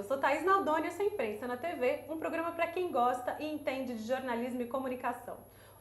Eu sou Thaís Naldoni, essa é Imprensa na TV, um programa para quem gosta e entende de jornalismo e comunicação.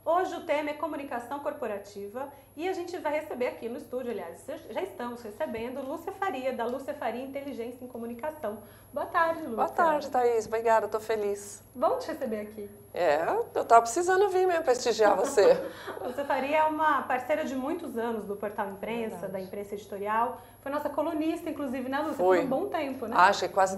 Hoje o tema é comunicação corporativa e a gente vai receber aqui no estúdio, aliás, já estamos recebendo Lúcia Faria, da Lúcia Faria Inteligência em Comunicação. Boa tarde, Lúcia. Boa tarde, Thaís. Obrigada, estou feliz. Bom te receber aqui. É, eu estava precisando vir mesmo prestigiar você. Lúcia Faria é uma parceira de muitos anos do Portal Imprensa, Verdade. da imprensa editorial. Foi nossa colunista, inclusive, né, Lúcia? Foi. Por um bom tempo, né? Acho que quase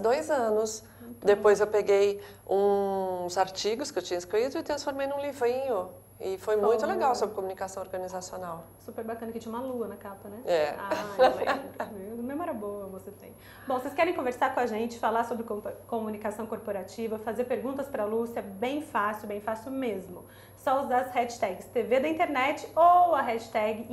dois anos. Então... Depois eu peguei uns artigos que eu tinha escrito e transformei num livrinho e foi muito legal sobre comunicação organizacional. Super bacana, que tinha uma lua na capa, né? É. Ah, eu lembro. Memória boa você tem. Bom, vocês querem conversar com a gente, falar sobre comunicação corporativa, fazer perguntas para a Lúcia, bem fácil, bem fácil mesmo. Só usar as hashtags TV da internet ou a hashtag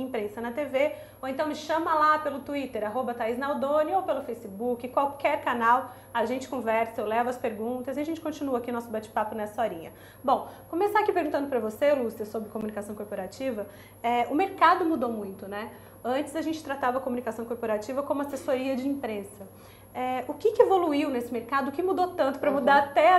Imprensa na TV, ou então me chama lá pelo Twitter, arroba Thaís Naldoni, ou pelo Facebook, qualquer canal, a gente conversa, eu levo as perguntas e a gente continua aqui nosso bate-papo nessa horinha. Bom, começar aqui perguntando para você, Lúcia, sobre comunicação corporativa, é, o mercado mudou muito, né? Antes a gente tratava a comunicação corporativa como assessoria de imprensa. É, o que, que, evoluiu nesse mercado? O que mudou tanto para mudar uhum. até a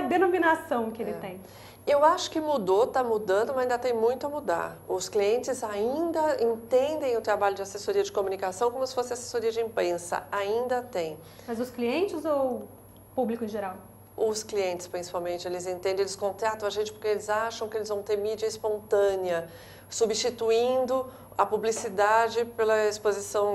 denominação que ele é. tem? Eu acho que mudou, está mudando, mas ainda tem muito a mudar. Os clientes ainda entendem o trabalho de assessoria de comunicação como se fosse assessoria de imprensa. Ainda tem. Mas os clientes ou público em geral? os clientes, principalmente, eles entendem, eles contratam a gente porque eles acham que eles vão ter mídia espontânea, substituindo a publicidade pela exposição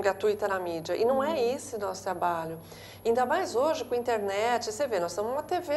gratuita na mídia. E não é uhum. esse nosso trabalho. Ainda mais hoje com a internet, você vê, nós estamos numa TV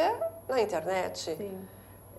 na internet. Sim.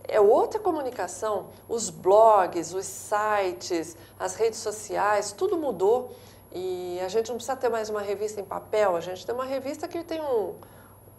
É outra comunicação. Os blogs, os sites, as redes sociais, tudo mudou. E a gente não precisa ter mais uma revista em papel, a gente tem uma revista que tem um,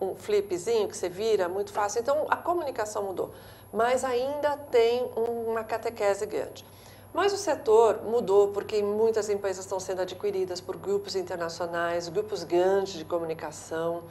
um flipzinho que você vira muito fácil. Então a comunicação mudou, mas ainda tem uma catequese grande. Mas o setor mudou porque muitas empresas estão sendo adquiridas por grupos internacionais, grupos grandes de comunicação.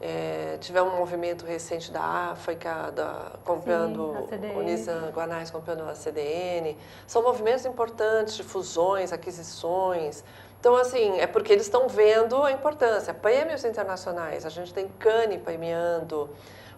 É, tivemos um movimento recente da África, da, comprando Sim, o Nissan Guanais comprando a CDN. São movimentos importantes de fusões, aquisições. Então, assim, é porque eles estão vendo a importância. Prêmios internacionais, a gente tem Cannes premiando,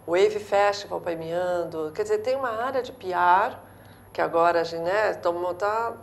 Wave Festival premiando. Quer dizer, tem uma área de PR que agora a gente né, está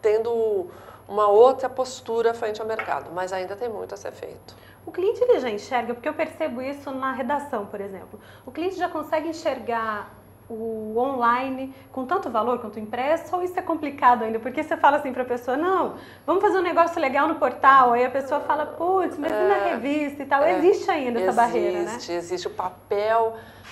tendo uma outra postura frente ao mercado, mas ainda tem muito a ser feito. O cliente ele já enxerga, porque eu percebo isso na redação, por exemplo. O cliente já consegue enxergar o online com tanto valor quanto o impresso ou isso é complicado ainda? Porque você fala assim para a pessoa, não, vamos fazer um negócio legal no portal, aí a pessoa fala, putz, mas é, e na revista e tal? É, existe ainda essa existe, barreira, né? Existe, existe. O papel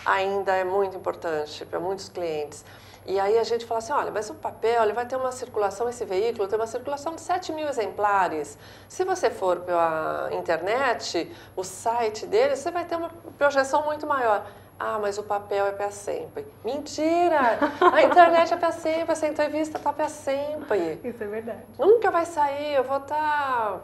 ainda é muito importante para muitos clientes. E aí a gente fala assim, olha, mas o papel ele vai ter uma circulação, esse veículo tem uma circulação de 7 mil exemplares. Se você for pela internet, o site dele, você vai ter uma projeção muito maior. Ah, mas o papel é para sempre. Mentira! A internet é para sempre, essa entrevista está para sempre. Isso é verdade. Nunca vai sair, eu vou estar tá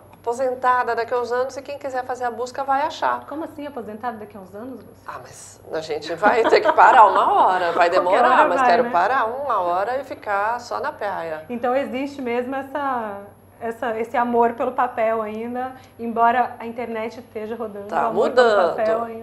aposentada daqui a uns anos e quem quiser fazer a busca vai achar. Como assim aposentada daqui a uns anos, Lúcia? Ah, mas a gente vai ter que parar uma hora, vai demorar, mas vai, quero né? parar uma hora e ficar só na praia. Então existe mesmo essa essa, esse amor pelo papel ainda, embora a internet esteja rodando. Tá mudando.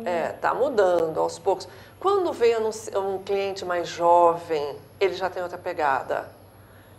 É, tá mudando aos poucos. Quando vem um, um, cliente mais jovem, ele já tem outra pegada.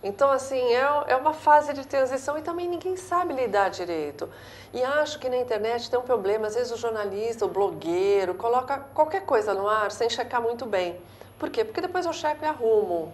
Então, assim, é, é uma fase de transição e também ninguém sabe lidar direito. E acho que na internet tem um problema, às vezes o jornalista, o blogueiro, coloca qualquer coisa no ar sem checar muito bem. Por quê? Porque depois eu checo e arrumo.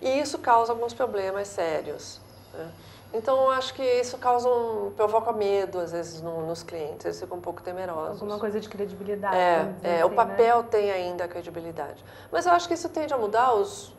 E isso causa alguns problemas sérios. Né? Então, acho que isso causa um, provoca medo, às vezes, no, nos clientes. Eles ficam um pouco temerosos. Alguma coisa de credibilidade. É, é assim, o papel né? tem ainda a credibilidade. Mas eu acho que isso tende a mudar. Os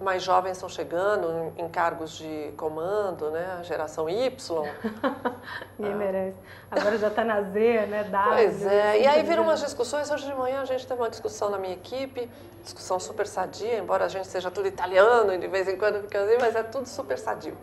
mais jovens estão chegando em cargos de comando, né? A geração Y. Ninguém ah. merece. Agora já está na Z, né? W, pois é. E aí viram umas discussões. Hoje de manhã a gente teve uma discussão na minha equipe, discussão super sadia, embora a gente seja tudo italiano e de vez em quando fica assim, mas é tudo super sadio.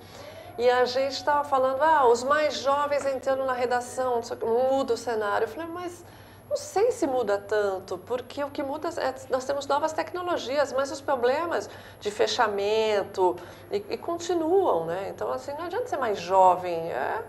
E a gente estava falando, ah, os mais jovens entrando na redação, muda o cenário. Eu falei, mas não sei se muda tanto, porque o que muda é nós temos novas tecnologias, mas os problemas de fechamento e, e continuam, né? Então, assim, não adianta ser mais jovem. É,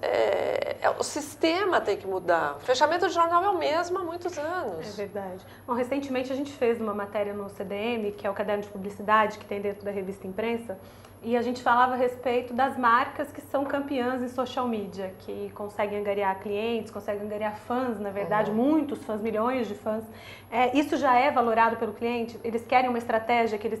é, é, o sistema tem que mudar. O fechamento do jornal é o mesmo há muitos anos. É verdade. Bom, recentemente a gente fez uma matéria no CDM, que é o caderno de publicidade que tem dentro da revista Imprensa, e a gente falava a respeito das marcas que são campeãs em social media, que conseguem angariar clientes, conseguem angariar fãs, na verdade, uhum. muitos fãs, milhões de fãs. É, isso já é valorado pelo cliente? Eles querem uma estratégia que eles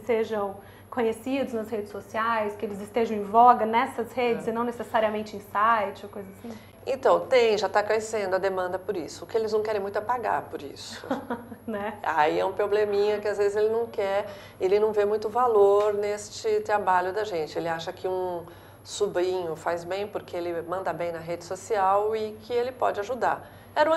sejam conhecidos nas redes sociais, que eles estejam em voga nessas redes é. e não necessariamente em site ou coisa assim? Então, tem, já está crescendo a demanda por isso. O que eles não querem muito é pagar por isso. né? Aí é um probleminha que às vezes ele não quer, ele não vê muito valor neste trabalho da gente. Ele acha que um sobrinho faz bem porque ele manda bem na rede social e que ele pode ajudar. Era o um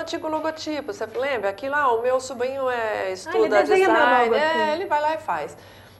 antigo logotipo, você lembra? Aquilo, ah, o meu sobrinho é, estuda ah, design, é, ele vai lá e faz.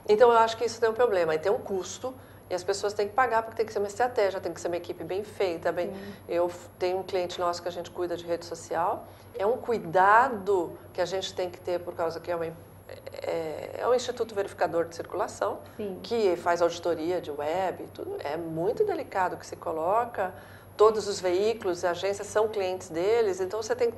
Então eu acho que isso tem um problema, e tem um custo e as pessoas têm que pagar porque tem que ser uma estratégia, tem que ser uma equipe bem feita. Bem, eu tenho um cliente nosso que a gente cuida de rede social. É um cuidado que a gente tem que ter por causa que é uma é, é o Instituto Verificador de Circulação, Sim. que faz auditoria de web, tudo. É muito delicado que se coloca. Todos os veículos e agências são clientes deles, então você tem que.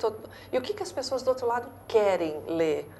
Todo... E o que, que as pessoas do outro lado querem ler?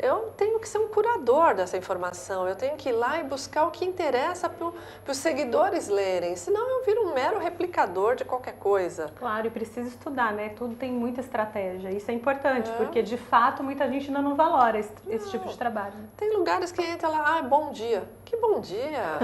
Eu tenho que ser um curador dessa informação, eu tenho que ir lá e buscar o que interessa para os seguidores lerem, senão eu viro um mero replicador de qualquer coisa. Claro, e precisa estudar, né? Tudo tem muita estratégia, isso é importante, é. porque de fato muita gente ainda não valora esse, não. esse tipo de trabalho. Tem lugares que entra lá, ah, bom dia. Que bom dia!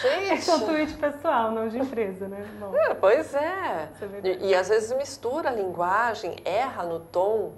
Gente. Esse é um tweet pessoal, não de empresa, né? É, pois é. é e, e às vezes mistura a linguagem, erra no tom.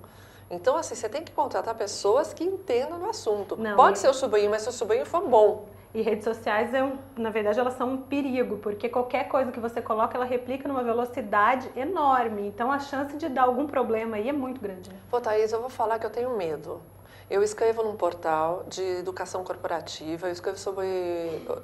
Então, assim, você tem que contratar pessoas que entendam do assunto. Não, Pode ser o sobrinho, mas se o sobrinho for bom. E redes sociais, é um, na verdade, elas são um perigo, porque qualquer coisa que você coloca, ela replica numa velocidade enorme. Então, a chance de dar algum problema aí é muito grande. Pô, Thaís, eu vou falar que eu tenho medo. Eu escrevo num portal de educação corporativa, eu escrevo sobre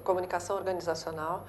comunicação organizacional,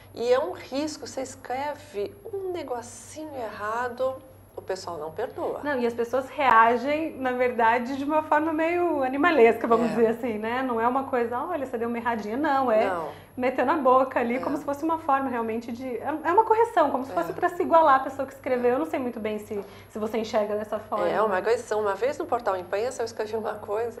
e é um risco, você escreve um negocinho errado, o pessoal não perdoa. Não, e as pessoas reagem, na verdade, de uma forma meio animalesca, vamos é. dizer assim, né? Não é uma coisa, olha, você deu uma erradinha, não, é não. meter na boca ali, é. como se fosse uma forma realmente de. É, é uma correção, como se fosse é. para se igualar a pessoa que escreveu. Eu não sei muito bem se, se você enxerga dessa forma. É, uma correção. Uma vez no portal imprensa eu escrevi uma coisa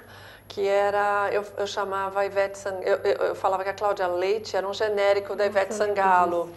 que era, eu, eu chamava a Ivete Sangalo, eu, eu, eu, falava que a Cláudia Leite era um genérico da Ivete Sangalo.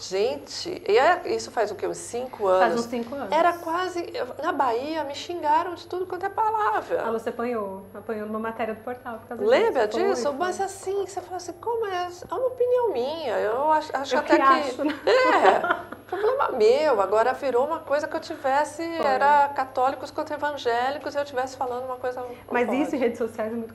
Gente, é, isso faz o quê? Uns cinco anos? Faz uns cinco anos. Era quase. Na Bahia me xingaram de tudo quanto é palavra. Ah, você apanhou. Apanhou numa matéria do portal. Por causa Lembra disso? disso? Mas assim, você fala assim, como é? É uma opinião minha. Eu acho, acho eu até que. Acho, né? É. problema meu. Agora virou uma coisa que eu tivesse. Foi. Era católicos contra evangélicos e eu estivesse falando uma coisa. Mas pode. isso em redes sociais é muito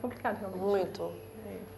complicado, realmente. Muito.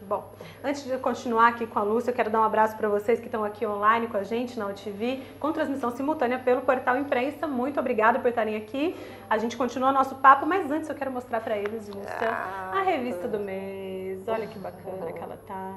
Bom, antes de continuar aqui com a Lúcia, eu quero dar um abraço para vocês que estão aqui online com a gente na UTV, com transmissão simultânea pelo portal Imprensa. Muito obrigada por estarem aqui. A gente continua nosso papo, mas antes eu quero mostrar para eles, Lúcia, a revista do mês. Olha que bacana que ela tá.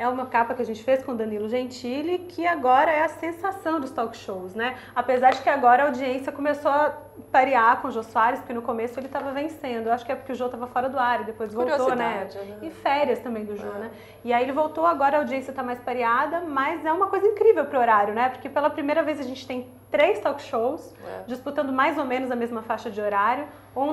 É uma capa que a gente fez com Danilo Gentili, que agora é a sensação dos talk shows, né? Apesar de que agora a audiência começou a parear com o Jô Soares, porque no começo ele estava vencendo. Eu acho que é porque o Jô estava fora do ar e depois voltou, né? né? E férias também do Jô, é. né? E aí ele voltou, agora a audiência está mais pareada, mas é uma coisa incrível pro horário, né? Porque pela primeira vez a gente tem três talk shows é. disputando mais ou menos a mesma faixa de horário, um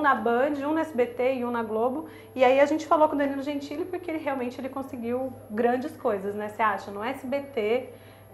na Band, um no SBT e um na Globo. E aí a gente falou com o Danilo Gentili porque ele realmente ele conseguiu grandes coisas, né? Você acha? No SBT,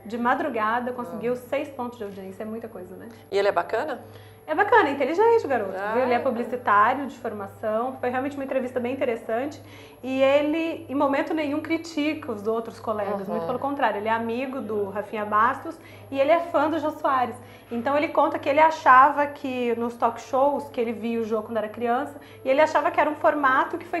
de madrugada, conseguiu seis pontos de audiência, é muita coisa, né? E ele é bacana? É bacana, é inteligente o garoto. Ah, Ele é publicitário de formação, foi realmente uma entrevista bem interessante. E ele, em momento nenhum, critica os outros colegas, uhum. muito pelo contrário, ele é amigo do Rafinha Bastos e ele é fã do Jô Soares. Então ele conta que ele achava que nos talk shows, que ele via o Jô quando era criança, e ele achava que era um formato que foi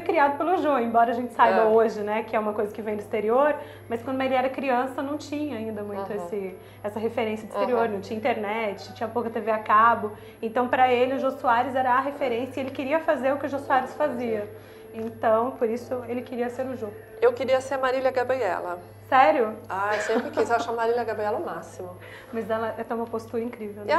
criado pelo Jô, embora a gente saiba é. hoje, né, que é uma coisa que vem do exterior, mas quando ele era criança não tinha ainda muito uhum. esse, essa referência do exterior, uhum. não tinha internet, tinha pouca TV a cabo. Então para ele o Jô Soares era a referência e ele queria fazer o que o Jô Soares fazia. Então, por isso, ele queria ser o Jô. Eu queria ser a Marília Gabriela. Sério? Ah, eu sempre quis. Eu acho a Marília Gabriela o máximo. Mas ela tem uma postura incrível, né? Eu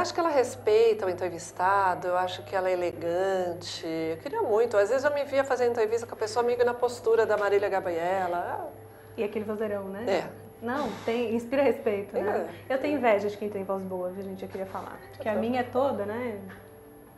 acho que ela respeita o entrevistado, eu acho que ela é elegante. Eu queria muito. Às vezes eu me via fazendo entrevista com a pessoa amiga na postura da Marília Gabriela. E aquele vozeirão, né? É. Não, tem, inspira respeito, né? É. Eu tenho inveja de quem tem voz boa, viu, gente? Eu queria falar. Porque a minha é toda, né?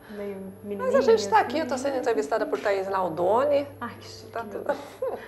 Meio menininha. Mas a gente está assim. aqui, eu estou sendo entrevistada por Thaís Naldoni. Ai, que chique. Tá tudo.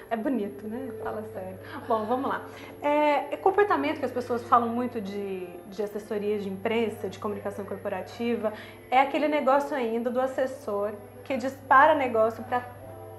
É bonito, né? Fala sério. Bom, vamos lá. É, é comportamento que as pessoas falam muito de, de assessoria de imprensa, de comunicação corporativa, é aquele negócio ainda do assessor que dispara negócio para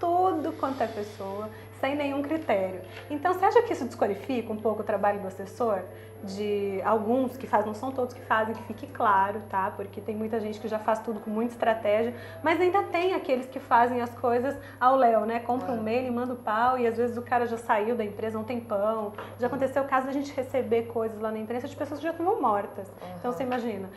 todo quanto é pessoa, sem nenhum critério. Então, você acha que isso desqualifica um pouco o trabalho do assessor? De alguns que fazem, não são todos que fazem, que fique claro, tá? Porque tem muita gente que já faz tudo com muita estratégia, mas ainda tem aqueles que fazem as coisas ao léu, né? Compra um mail e manda o pau e às vezes o cara já saiu da empresa um tempão. Já aconteceu o caso da gente receber coisas lá na imprensa de pessoas que já estavam mortas. Então, você imagina.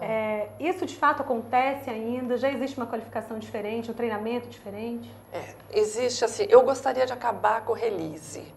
É, isso de fato acontece ainda? Já existe uma qualificação diferente, um treinamento diferente? É, existe assim, eu gostaria de acabar com o release.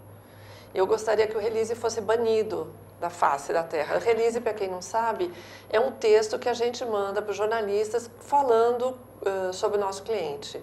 Eu gostaria que o release fosse banido da face da Terra. Release, para quem não sabe, é um texto que a gente manda para os jornalistas falando uh, sobre o nosso cliente.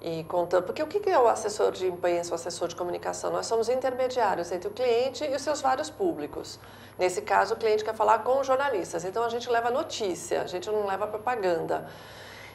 E contando, porque o que é o assessor de imprensa, o assessor de comunicação? Nós somos intermediários entre o cliente e os seus vários públicos. Nesse caso, o cliente quer falar com os jornalistas, então a gente leva notícia, a gente não leva propaganda.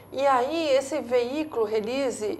E aí, esse veículo release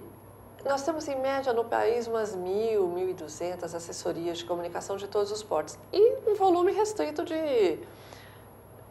nós temos em média no país umas mil, mil e duzentas assessorias de comunicação de todos os portos e um volume restrito de,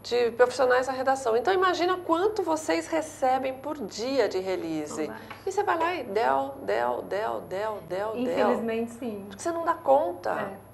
de profissionais da redação. Então imagina quanto vocês recebem por dia de release. E você vai lá e del, del, del, del, del, del. Infelizmente, sim. Porque você não dá conta. É.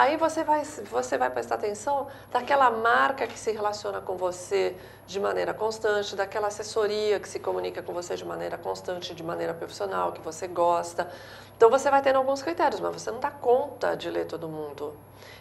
Aí você vai, você vai prestar atenção daquela marca que se relaciona com você de maneira constante, daquela assessoria que se comunica com você de maneira constante, de maneira profissional, que você gosta. Então você vai tendo alguns critérios, mas você não dá conta de ler todo mundo.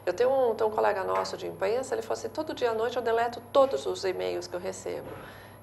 Eu tenho um, tenho um colega nosso de imprensa, ele falou assim, todo dia à noite eu deleto todos os e-mails que eu recebo.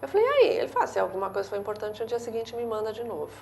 Eu falei, aí? Ele fala, se alguma coisa foi importante, no dia seguinte me manda de novo.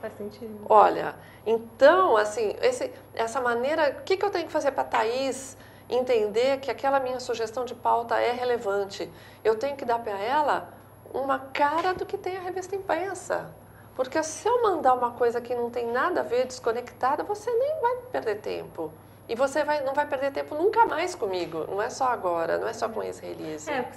Faz sentido. Olha, então, assim, esse, essa maneira, o que, que eu tenho que fazer para a Thaís entender que aquela minha sugestão de pauta é relevante? Eu tenho que dar para ela uma cara do que tem a revista imprensa. Porque se eu mandar uma coisa que não tem nada a ver, desconectada, você nem vai perder tempo. E você vai, não vai perder tempo nunca mais comigo. Não é só agora, não é só com esse release. É, porque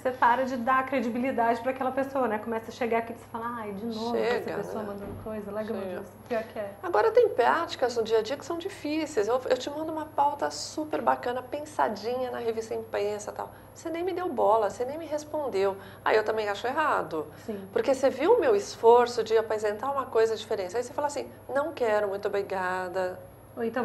você para de dar credibilidade para aquela pessoa, né? Começa a chegar aqui e você fala, ai, de novo Chega, essa pessoa né? mandando coisa, larga Chega. disso. Pior que é. Agora tem práticas no dia a dia que são difíceis. Eu, eu te mando uma pauta super bacana, pensadinha na revista imprensa e tal. Você nem me deu bola, você nem me respondeu. Aí eu também acho errado. Sim. Porque você viu o meu esforço de apresentar uma coisa diferente. Aí você fala assim, não quero, muito obrigada. Ou então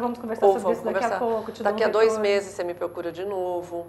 vamos conversar Ou sobre vamos isso daqui conversar. a pouco. Te Daqui um a dois retorno. meses você me procura de novo.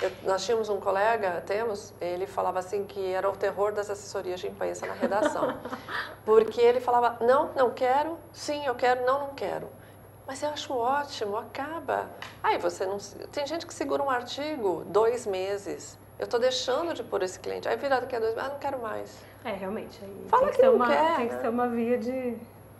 Eu- nós tínhamos um colega, temos, ele falava assim que era o terror das assessorias de imprensa na redação. Porque ele falava, não, não quero, sim, eu quero, não, não quero. Mas eu acho ótimo, acaba. Aí você não. Tem gente que segura um artigo dois meses. Eu estou deixando de pôr esse cliente. Aí vira daqui a dois meses, ah, não quero mais. É, realmente. Aí Fala tem que ser não uma, quer, Tem que né? ser uma via de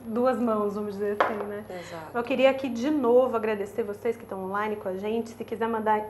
duas mãos, vamos dizer assim, né? Exato. Eu queria aqui de novo agradecer vocês que estão online com a gente. Se quiser mandar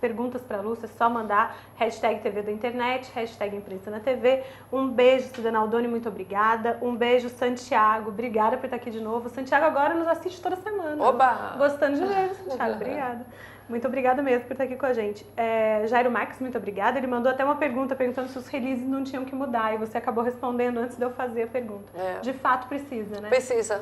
perguntas para a Lúcia, é só mandar hashtag TV da Internet, hashtag Imprensa na TV. Um beijo, Cidana Aldoni, muito obrigada. Um beijo, Santiago, obrigada por estar aqui de novo. Santiago agora nos assiste toda semana. Oba! Gostando de ver, Santiago, obrigada. Muito obrigada mesmo por estar aqui com a gente. É, Jairo Marques, muito obrigada. Ele mandou até uma pergunta perguntando se os releases não tinham que mudar e você acabou respondendo antes de eu fazer a pergunta. É. De fato precisa, né? Precisa,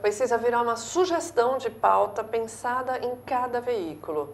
precisa virar uma sugestão de pauta pensada em cada veículo.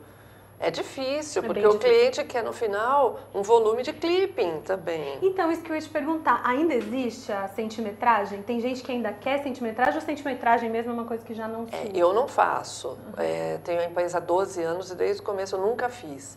É difícil, É porque o difícil. cliente quer no final um volume de clipping também. Então, isso que eu ia te perguntar, ainda existe a centimetragem? Tem gente que ainda quer centimetragem ou centimetragem mesmo é uma coisa que já não se É, eu não faço. É, tenho a empresa há 12 anos e desde o começo eu nunca fiz.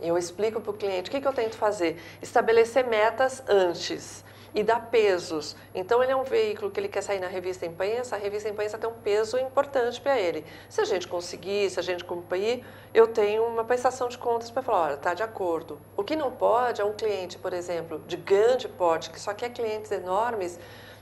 Eu explico para o cliente o que, que eu tento fazer. Estabelecer metas antes e dar pesos. Então, ele é um veículo que ele quer sair na revista imprensa, a revista imprensa tem um peso importante para ele. Se a gente conseguir, se a gente cumprir, eu tenho uma prestação de contas para falar, olha, está de acordo. O que não pode é um cliente, por exemplo, de grande porte, que só quer clientes enormes,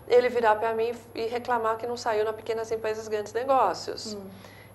ele virar para mim e reclamar que não saiu na Pequenas Empresas Grandes Negócios. Hum.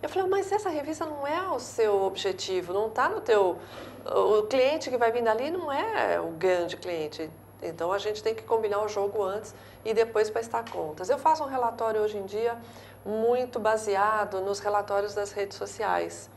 Eu falei, mas essa revista não é o seu objetivo, não está no teu... O cliente que vai vir dali não é o grande cliente. Então a gente tem que combinar o jogo antes e depois prestar contas. Eu faço um relatório hoje em dia muito baseado nos relatórios das redes sociais.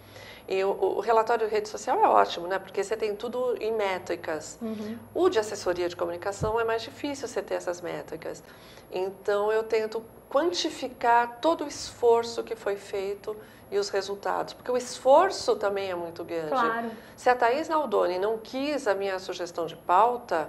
E o, o, relatório de rede social é ótimo, né? Porque você tem tudo em métricas. Uhum. O de assessoria de comunicação é mais difícil você ter essas métricas. Então eu tento quantificar todo o esforço que foi feito e os resultados, porque o esforço também é muito grande. Claro. Se a Thaís Naldoni não quis a minha sugestão de pauta,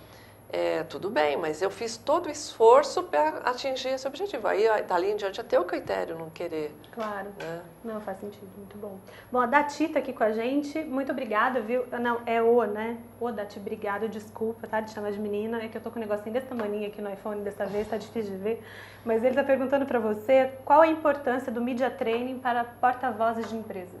é, tudo bem, mas eu fiz todo o esforço para atingir esse objetivo. Aí, dali em diante, é teu critério não querer. Claro. Né? Não, faz sentido, muito bom. Bom, a Dati tá aqui com a gente, muito obrigada, viu? Não, é o, né? Ô, Dati, obrigada, desculpa, tá? De chamar de menina, é que eu tô com um negocinho desse tamanho aqui no iPhone dessa vez, tá difícil de ver. Mas ele tá perguntando para você qual a importância do Media Training para porta-vozes de empresas.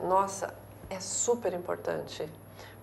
Nossa, é super importante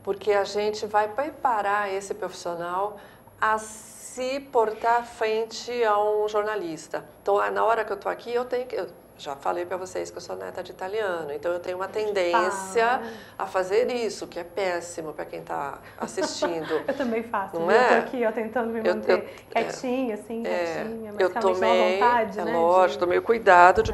porque a gente vai preparar esse profissional a se portar frente a um jornalista. Então, na hora que eu estou aqui, eu tenho que. Já falei para vocês que eu sou neta de italiano, então eu tenho uma tendência ah. a fazer isso, que é péssimo para quem está assistindo. eu também faço. Não é? Eu tô aqui ó, tentando me manter eu, eu, quietinha, assim, é, quietinha, mas eu tomei, vontade, é né? Lógico, de... tomei cuidado de é.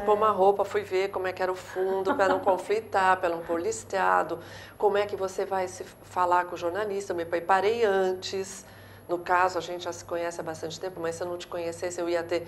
pôr uma roupa, fui ver como é que era o fundo para não conflitar, para não pôr listado, como é que você vai se falar com o jornalista, eu me preparei antes no caso, a gente já se conhece há bastante tempo, mas se eu não te conhecesse, eu ia ter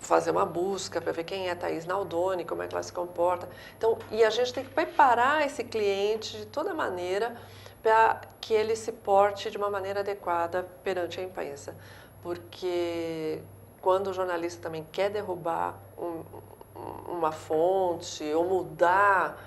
fazer uma busca para ver quem é a Thaís Naldoni, como é que ela se comporta. Então, e a gente tem que preparar esse cliente de toda maneira para que ele se porte de uma maneira adequada perante a imprensa. Porque quando o jornalista também quer derrubar um, uma fonte ou mudar,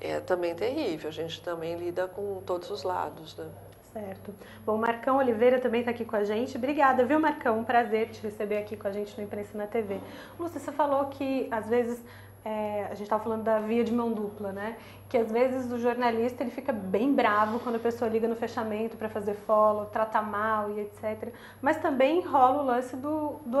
é também terrível. A gente também lida com todos os lados, né? Certo. Bom, Marcão Oliveira também está aqui com a gente. Obrigada, viu, Marcão? Um prazer te receber aqui com a gente no Imprensa na TV. Lúcia, você falou que às vezes é, a gente estava falando da via de mão dupla, né? Que às vezes o jornalista ele fica bem bravo quando a pessoa liga no fechamento para fazer follow, trata mal e etc. Mas também rola o lance do, do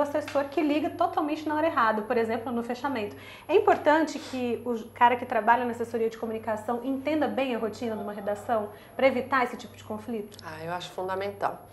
assessor que liga totalmente na hora errada, por exemplo, no fechamento. É importante que o cara que trabalha na assessoria de comunicação entenda bem a rotina de uma redação para evitar esse tipo de conflito? Ah, eu acho fundamental.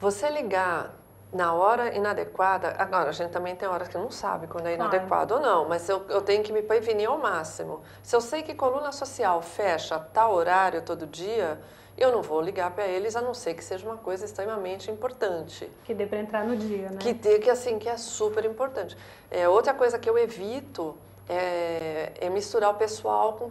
Você ligar na hora inadequada, agora a gente também tem horas que não sabe quando é inadequado claro. ou não, mas eu, eu tenho que me prevenir ao máximo. Se eu sei que coluna social fecha tal horário todo dia, eu não vou ligar para eles a não ser que seja uma coisa extremamente importante. Que dê para entrar no dia, né? Que dê, que assim, que é super importante. É, outra coisa que eu evito é, é misturar o pessoal com o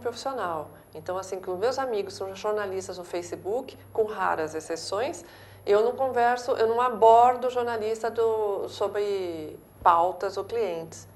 profissional. Então, assim, com meus amigos são jornalistas no Facebook, com raras exceções, eu não converso, eu não abordo jornalista do, sobre pautas ou clientes,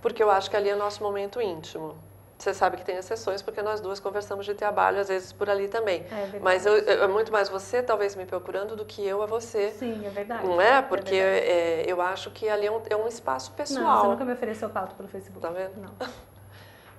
porque eu acho que ali é nosso momento íntimo. Você sabe que tem exceções, porque nós duas conversamos de trabalho, às vezes por ali também. É Mas eu, eu, é muito mais você, talvez, me procurando do que eu a você. Sim, é verdade. Não é? Porque é é, eu acho que ali é um, é um espaço pessoal. Não, você nunca me ofereceu pauta pelo Facebook. Tá vendo? Não.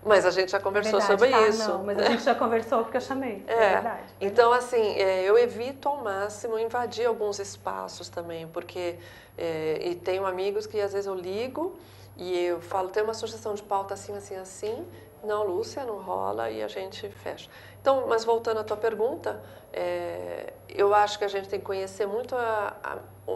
Mas a gente já conversou verdade, sobre tá? isso. Não, mas a gente já conversou porque eu chamei. É, é verdade. Então, assim, é, eu evito ao máximo invadir alguns espaços também, porque é, e tenho amigos que às vezes eu ligo e eu falo, tem uma sugestão de pauta assim, assim, assim. Não, Lúcia, não rola e a gente fecha. Então, mas voltando à tua pergunta, é, eu acho que a gente tem que conhecer muito a, a, o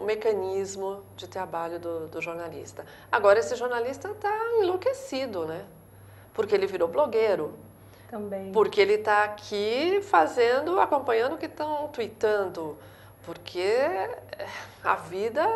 mecanismo de trabalho do, do jornalista. Agora, esse jornalista está enlouquecido, né? Porque ele virou blogueiro. Também. Porque ele está aqui fazendo, acompanhando o que estão tweetando. Porque a vida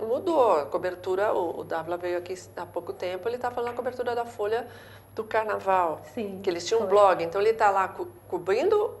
mudou. A cobertura, o, o W veio aqui há pouco tempo, ele está falando a cobertura da Folha do Carnaval. Sim. Que eles tinham um blog. Então ele está lá co cobrindo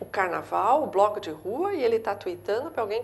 o Carnaval, o bloco de rua, e ele está tweetando para alguém.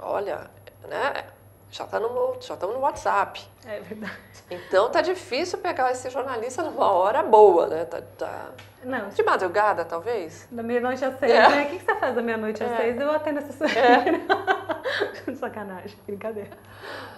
Olha, né? Já tá no, já estamos no WhatsApp. É verdade. Então tá difícil pegar esse jornalista numa hora boa, né? Tá, tá... Não. De madrugada, talvez? Da meia-noite às seis, é. né? O que, você faz da meia-noite às é. seis? Eu atendo essa é. Sacanagem, brincadeira.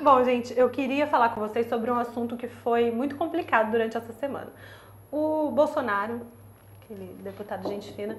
Bom, gente, eu queria falar com vocês sobre um assunto que foi muito complicado durante essa semana. O Bolsonaro, aquele deputado gente fina,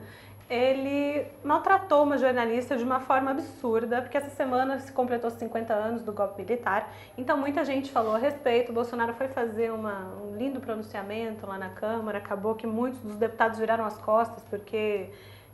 ele maltratou uma jornalista de uma forma absurda, porque essa semana se completou 50 anos do golpe militar, então muita gente falou a respeito. O Bolsonaro foi fazer uma, um lindo pronunciamento lá na Câmara, acabou que muitos dos deputados viraram as costas, porque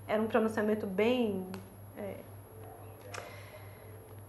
era um pronunciamento bem é,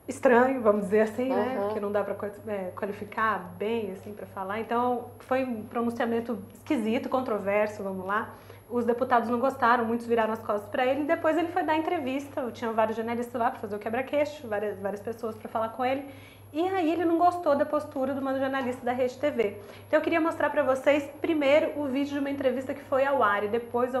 estranho, vamos dizer assim, uhum. né? Porque não dá para é, qualificar bem assim para falar. Então foi um pronunciamento esquisito, controverso, vamos lá os deputados não gostaram, muitos viraram as costas para ele. E depois ele foi dar entrevista. Tinha vários jornalistas lá para fazer o quebra-queixo, várias, várias pessoas para falar com ele. E aí ele não gostou da postura de uma jornalista da Rede TV. Então eu queria mostrar para vocês primeiro o vídeo de uma entrevista que foi ao ar e depois eu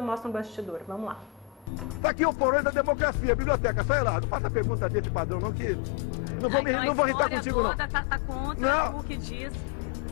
mostro um bastidor. Vamos lá. Tá aqui o porão da democracia, biblioteca, sai lá. Não faça pergunta desse padrão, não, que. Não vou, me, não vou irritar contigo, não. Tá, tá contra não. o que diz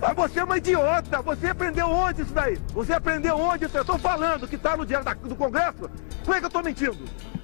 mas você é uma idiota! Você aprendeu onde isso daí? Você aprendeu onde isso? Eu estou falando que está no diário do Congresso? Como é que eu estou mentindo?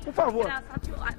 Por favor.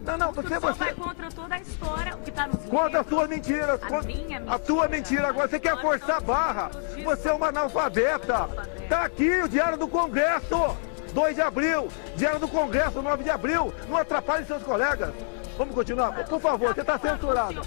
Não, não, você, você... vai contra toda a história, o que está nos Contra as suas mentiras. A, minha mentira, a tua mentira. Agora você quer forçar a barra. Você é uma analfabeta. Está aqui o diário do Congresso. 2 de abril. Diário do Congresso, 9 de abril. Não atrapalhe seus colegas. Vamos continuar? Por favor, você está censurado.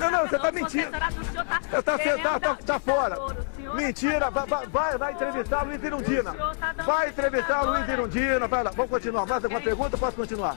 Não, não, você está mentindo. Você está tá, tá, tá fora. Mentira, vai, vai entrevistar Luiz Irundina. Vai entrevistar Luiz Irundina, vai lá. Vamos continuar. Mais alguma pergunta? Posso continuar?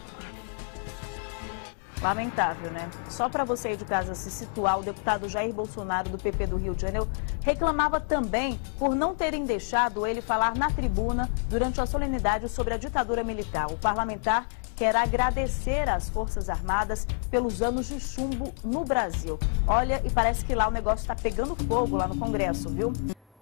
Lamentável, né? Só para você aí de casa se situar, o deputado Jair Bolsonaro, do PP do Rio de Janeiro, reclamava também por não terem deixado ele falar na tribuna durante a solenidade sobre a ditadura militar. O parlamentar quer agradecer às Forças Armadas pelos anos de chumbo no Brasil. Olha, e parece que lá o negócio está pegando fogo lá no Congresso, viu?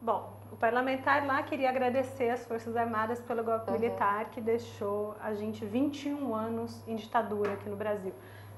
Bom, o parlamentar lá queria agradecer às Forças Armadas pelo golpe uhum. militar que deixou a gente 21 anos em ditadura aqui no Brasil.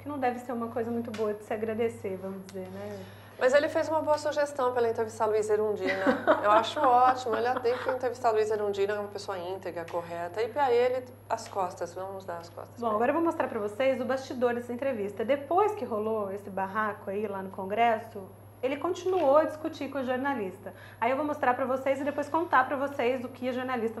Que não deve ser uma coisa muito boa de se agradecer, vamos dizer, né? Mas ele fez uma boa sugestão para entrevistar Luiz Erundina. Eu acho ótimo. Ele tem que entrevistar Luiz Erundina, é uma pessoa íntegra, correta. E para ele, as costas. Vamos dar as costas. Bom, agora eu vou mostrar para vocês o bastidor dessa entrevista. Depois que rolou esse barraco aí lá no Congresso, ele continuou a discutir com o jornalista. Aí eu vou mostrar para vocês e depois contar para vocês o que a jornalista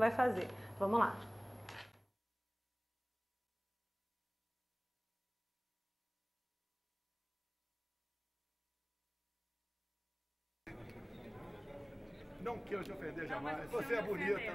vai fazer. Vamos lá. Não quero te ofender jamais. Não, você é bonita.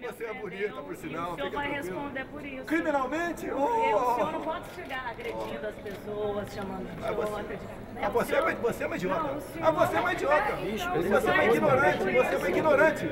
Você é bonita, por sinal. O senhor vai responder por isso. Criminalmente? Oh. o senhor não pode chegar agredindo as pessoas, chamando de idiota. Ah, você, é, você é uma idiota. ah, você é uma idiota. Você é uma ignorante. Você é uma ignorante.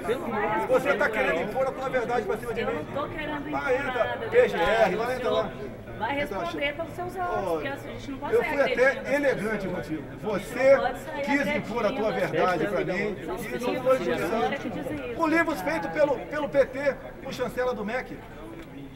Você está querendo impor a tua verdade para cima de mim. Eu não estou querendo impor vai, nada. PGR, vai entrar lá. Vai responder pelos seus atos, porque a gente não pode Eu fui até elegante contigo. Você quis impor a tua verdade para mim e não foi judicial. Com livros feitos pelo, pelo PT, o chancela do MEC.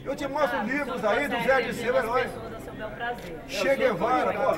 Eu te mostro livros aí do Zé de Seu Herói. Che Guevara, pô.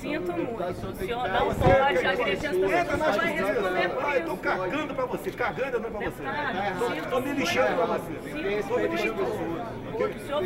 Sinto muito. O senhor não pode agredir as pessoas. Entra na justiça. Tô cagando pra você. Cagando não é pra você. Tô, tô me lixando pra você. Tô me lixando pra você.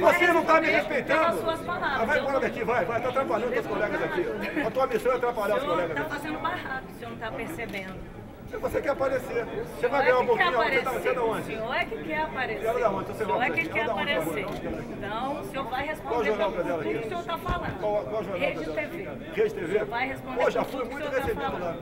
Você não está me respeitando. Ah, vai embora daqui, vai, vai, está atrapalhando os colegas aqui. A tua missão é atrapalhar os colegas. Está fazendo barraco, o senhor não está percebendo. Você quer aparecer. Você vai ganhar um pouquinho. Você está sendo onde? O senhor é que quer aparecer. Ela da onde? O senhor é que quer aparecer. Então, o senhor vai responder pelo tudo que o senhor está falando. Qual, qual jornal Rede TV. Rede TV? O vai responder Pô, já fui muito tá recebido lá.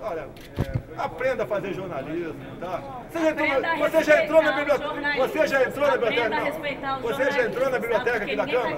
Olha, aprenda a fazer jornalismo, tá? Você já entrou, você já entrou na biblioteca? Você já entrou na biblioteca? Você já entrou na biblioteca aqui da Câmara?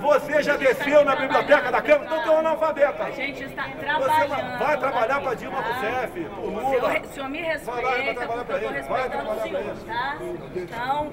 Você já desceu na biblioteca da Câmara? Então tem um analfabeta. A gente está trabalhando. Você vai trabalhar para Dilma Rousseff, o Lula. O senhor me respeita, vai lá, vai porque eu estou respeitando o senhor, tá? Então...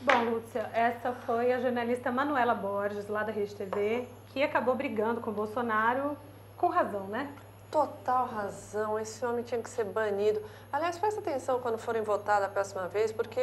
Bom, Lúcia, essa foi a jornalista Manuela Borges, lá da Rede TV, que acabou brigando com o Bolsonaro com razão, né? Total razão, esse homem tinha que ser banido. Aliás, presta atenção quando forem votar da próxima vez, porque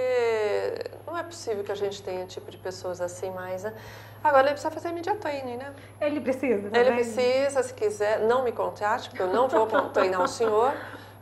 não é possível que a gente tenha tipo de pessoas assim mais, né? Agora ele precisa fazer media training, né? Ele precisa, né? Ele precisa, se quiser, não me contrate, porque eu não vou treinar o senhor.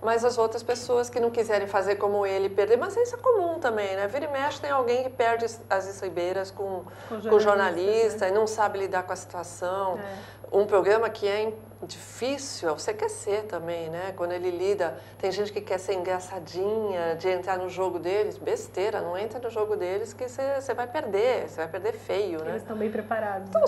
Mas as outras pessoas que não quiserem fazer como ele perder, mas isso é comum também, né? Vira e mexe, tem alguém que perde as estribeiras com, com, com jornalista, né? e não sabe lidar com a situação. É. Um programa que é difícil é o CQC também, né? Quando ele lida, tem gente que quer ser engraçadinha, de entrar no jogo deles, besteira, não entra no jogo deles que você vai perder, você vai perder feio, né? Eles estão bem preparados. Estão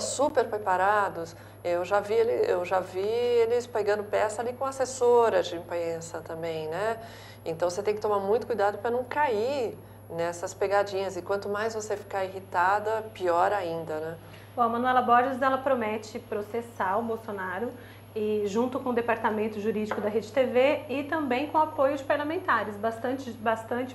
super preparados. Eu já vi ele, eu já vi eles pegando peça ali com assessora de imprensa também, né? Então você tem que tomar muito cuidado para não cair nessas pegadinhas. E quanto mais você ficar irritada, pior ainda, né? Bom, a Manuela Borges ela promete processar o Bolsonaro e junto com o departamento jurídico da Rede TV e também com apoio de parlamentares. Bastante, bastante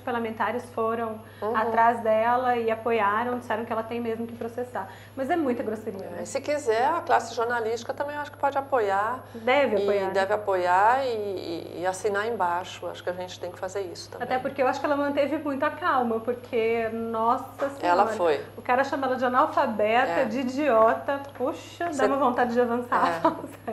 parlamentares foram uhum. atrás dela e apoiaram, disseram que ela tem mesmo que processar. Mas é muita grosseria. É, né? Se quiser, a classe jornalística também acho que pode apoiar. Deve apoiar. Deve apoiar e, e, assinar embaixo. Acho que a gente tem que fazer isso também. Até porque eu acho que ela manteve muita calma, porque, nossa senhora. Ela foi. O cara chama ela de analfabeta, é. de idiota. Puxa, Você... dá uma vontade de avançar. É,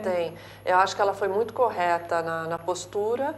tem. Eu acho que ela foi muito correta na, na postura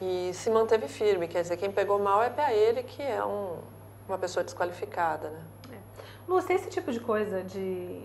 e se manteve firme. Quer dizer, quem pegou mal é para ele, que é um, uma pessoa desqualificada, né? É. Lúcia, esse tipo de coisa de,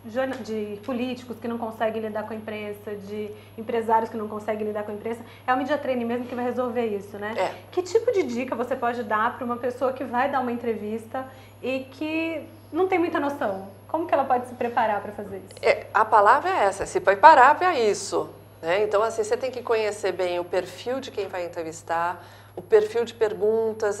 de, de, políticos que não conseguem lidar com a imprensa, de empresários que não conseguem lidar com a imprensa, é o media training mesmo que vai resolver isso, né? É. Que tipo de dica você pode dar para uma pessoa que vai dar uma entrevista e que não tem muita noção? Como que ela pode se preparar para fazer isso? É, a palavra é essa, se preparar para isso. Né? Então, assim, você tem que conhecer bem o perfil de quem vai entrevistar, o perfil de perguntas,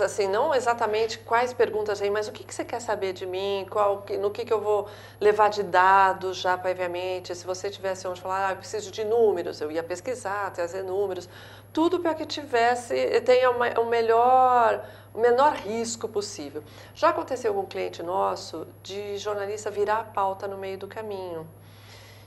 assim, não exatamente quais perguntas vêm, mas o que, que você quer saber de mim, qual, no que, que eu vou levar de dados já previamente. Se você tivesse onde falar, ah, eu preciso de números, eu ia pesquisar, trazer números, tudo para que tivesse, tenha o melhor o menor risco possível. Já aconteceu com um cliente nosso de jornalista virar a pauta no meio do caminho.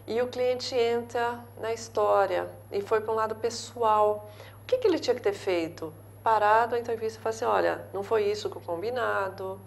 E o cliente entra na história e foi para um lado pessoal. O que, que ele tinha que ter feito? Parado a entrevista e falar assim: olha, não foi isso que o combinado.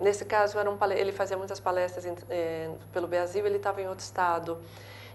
Nesse caso, era um, ele fazia muitas palestras eh, pelo Brasil, ele estava em outro estado.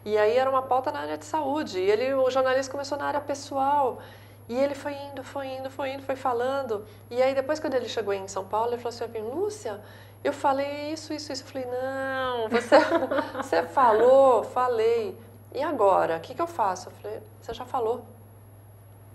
E aí era uma pauta na área de saúde. E ele, o jornalista começou na área pessoal. E ele foi indo, foi indo, foi indo, foi falando. E aí depois quando ele chegou em São Paulo, ele falou assim, Lúcia, eu falei isso, isso, isso. Eu falei, não, você, você falou, falei. E agora? O que, que eu faço? Eu falei, você já falou.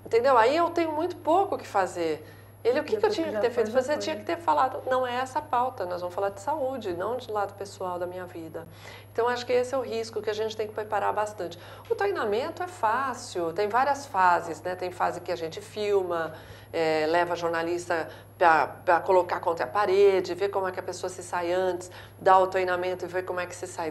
Entendeu? Aí eu tenho muito pouco o que fazer. Ele, o que, que eu tinha que ter feito? Você tinha que ter falado, não é essa a pauta, nós vamos falar de saúde, não de lado pessoal da minha vida. Então, acho que esse é o risco que a gente tem que preparar bastante. O treinamento é fácil, tem várias fases, né? Tem fase que a gente filma, é, leva jornalista para colocar contra a parede, ver como é que a pessoa se sai antes, dá o treinamento e ver como é que se sai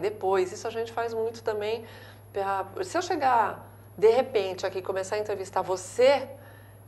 depois. Isso a gente faz muito também. Pra, se eu chegar, de repente, aqui começar a entrevistar você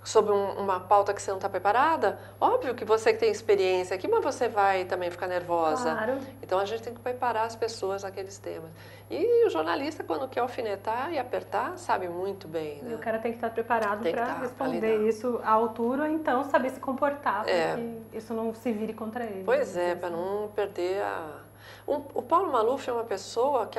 sobre um, uma pauta que você não está preparada, óbvio que você que tem experiência aqui, mas você vai também ficar nervosa. Claro. Então a gente tem que preparar as pessoas naqueles temas. E o jornalista, quando quer alfinetar e apertar, sabe muito bem. Né? E o cara tem que estar preparado para tá, responder isso à altura, então saber se comportar, para é. que isso não se vire contra ele. Pois é, para não perder a. o Paulo Maluf é uma pessoa que,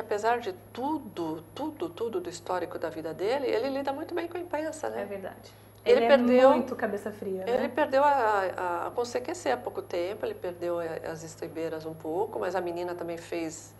apesar de tudo, tudo, tudo do histórico da vida dele, ele lida muito bem com a imprensa, né? É verdade. Ele, ele perdeu, é muito cabeça fria, né? Ele perdeu a, a, a, CQC há pouco tempo, ele perdeu as estribeiras um pouco, mas a menina também fez,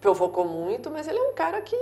provocou muito, mas ele é um cara que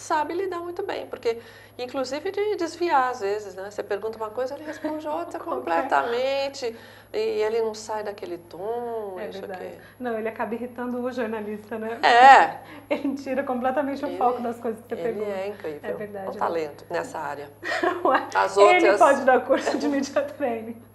sabe lidar muito bem, porque inclusive de desviar às vezes, né? Você pergunta uma coisa, ele responde outra completamente e ele não sai daquele tom. É verdade. Não, ele acaba irritando o jornalista, né? É. Ele tira completamente ele, o foco das coisas que você ele pergunta. é incrível. É verdade. É um talento nessa área. As outras... Ele pode dar curso de media training.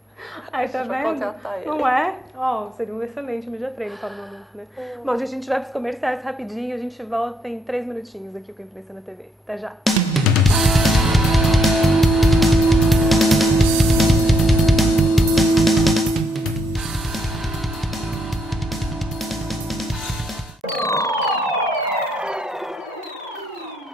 Aí tá vendo? Não é? Ó, oh, seria um excelente media training para o né? Hum. Bom, gente, a gente vai para os comerciais rapidinho, a gente volta em três minutinhos aqui com a Imprensa na TV. Até já!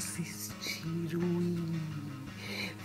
assistir Tirui.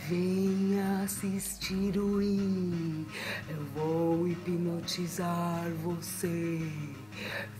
Venha assistir o I. Eu vou hipnotizar você.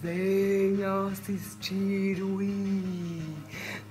Venha assistir o I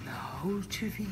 na UTV.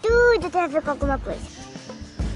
Tudo tem a ver com alguma coisa.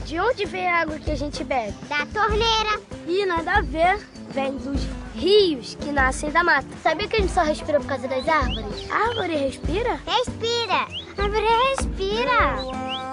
De onde vem a água que a gente bebe? Da torneira. Ih, nada a ver. Vem dos rios que nascem da mata. Sabia que a gente só respira por causa das árvores? A árvore respira? Respira. A árvore respira.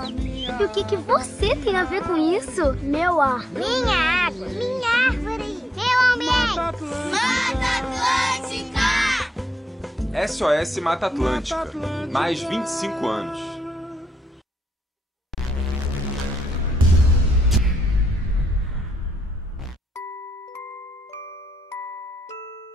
E o que, que você tem a ver com isso? Meu ar. Minha água. Minha árvore. Meu ambiente. Mata Atlântica! SOS Mata Atlântica. Mais 25 anos.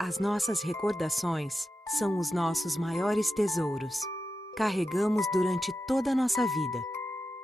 As nossas recordações são os nossos maiores tesouros. Carregamos durante toda a nossa vida.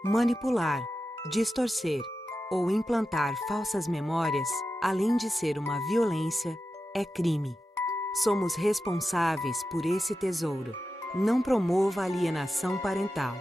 Manipular, distorcer ou implantar falsas memórias, além de ser uma violência, é crime. Somos responsáveis por esse tesouro. Não promova alienação parental.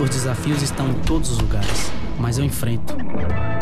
Os desafios estão em todos os lugares, mas eu enfrento,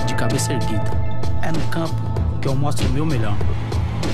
de cabeça erguida. É no campo que eu mostro o meu melhor,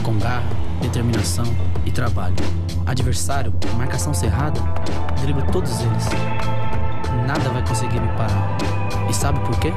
com garra, determinação e trabalho. Adversário, marcação cerrada, driblo todos eles. Nada vai conseguir me parar. E sabe por quê?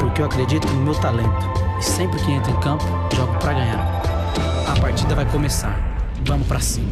Porque eu acredito no meu talento. E sempre que entro em campo, jogo para ganhar. A partida vai começar. Vamos para cima.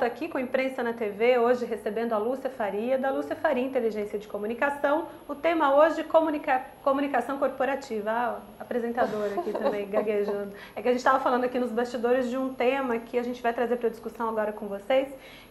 Volta aqui com Imprensa na TV, hoje recebendo a Lúcia Faria, da Lúcia Faria Inteligência de Comunicação. O tema hoje, comunica... comunicação corporativa. Ah, apresentadora aqui também, gaguejando. É que a gente estava falando aqui nos bastidores de um tema que a gente vai trazer para discussão agora com vocês,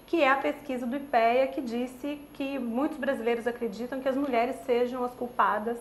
que é a pesquisa do IPEA, que disse que muitos brasileiros acreditam que as mulheres sejam as culpadas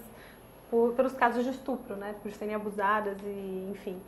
por, pelos casos de estupro, né? Por serem abusadas e, enfim.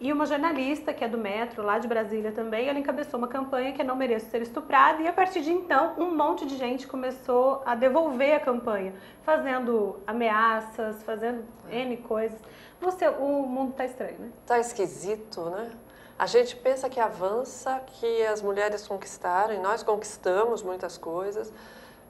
E uma jornalista, que é do Metro, lá de Brasília também, ela encabeçou uma campanha que é Não Mereço Ser Estuprada, e a partir de então, um monte de gente começou a devolver a campanha, fazendo ameaças, fazendo N coisas. Você, o mundo tá estranho, né? Tá esquisito, né? A gente pensa que avança, que as mulheres conquistaram, e nós conquistamos muitas coisas,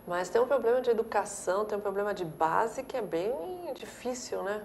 mas tem um problema de educação, tem um problema de base que é bem difícil, né?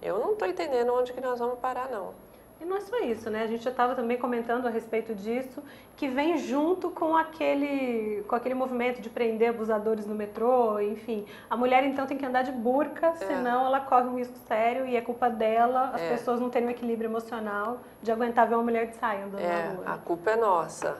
Eu não estou entendendo onde que nós vamos parar, não. E não é só isso, né? A gente já estava também comentando a respeito disso, que vem junto com aquele, com aquele movimento de prender abusadores no metrô, enfim. A mulher então tem que andar de burca, é. senão ela corre um risco sério e é culpa dela as é. pessoas não terem um equilíbrio emocional de aguentar ver uma mulher de saia andando é, na rua. A culpa é nossa.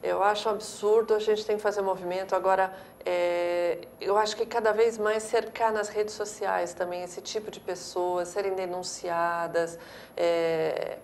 Eu acho absurdo, a gente tem que fazer movimento. Agora, é, eu acho que cada vez mais cercar nas redes sociais também esse tipo de pessoas, serem denunciadas, é,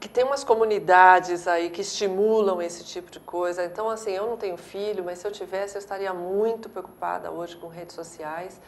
que tem umas comunidades aí que estimulam esse tipo de coisa. Então, assim, eu não tenho filho, mas se eu tivesse, eu estaria muito preocupada hoje com redes sociais.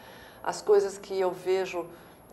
As coisas que eu vejo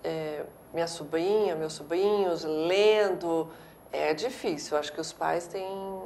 é, minha sobrinha, meus sobrinhos lendo, é difícil. Eu acho que os pais têm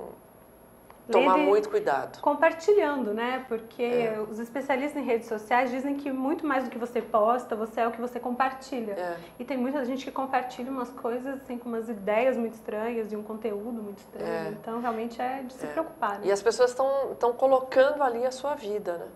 tomar muito cuidado. Compartilhando, né? Porque é. os especialistas em redes sociais dizem que muito mais do que você posta, você é o que você compartilha. É. E tem muita gente que compartilha umas coisas assim com umas ideias muito estranhas e um conteúdo muito estranho. É. Então realmente é de se é. preocupar. Né? E as pessoas estão colocando ali a sua vida, né?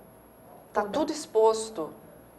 Tá tudo exposto.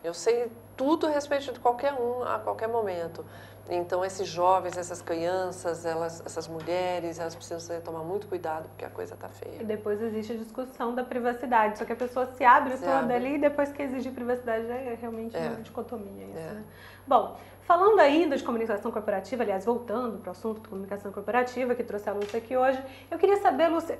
Eu sei tudo a respeito de qualquer um a qualquer momento. Então, esses jovens, essas crianças, elas, essas mulheres, elas precisam tomar muito cuidado porque a coisa está feia. E depois existe a discussão da privacidade, só que a pessoa se abre se toda abre. ali e depois que exige privacidade é realmente é. uma dicotomia. Isso, é. né? Bom, falando ainda de comunicação corporativa, aliás, voltando para o assunto de comunicação corporativa que trouxe a Lúcia aqui hoje, eu queria saber, Lúcia,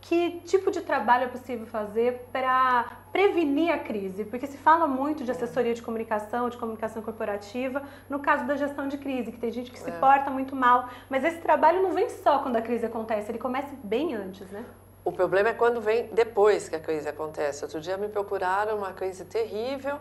que tipo de trabalho é possível fazer para prevenir a crise? Porque se fala muito de assessoria de comunicação, de comunicação corporativa, no caso da gestão de crise, que tem gente que se é. porta muito mal, mas esse trabalho não vem só quando a crise acontece, ele começa bem antes, né? O problema é quando vem depois que a crise acontece. Outro dia me procuraram uma crise terrível,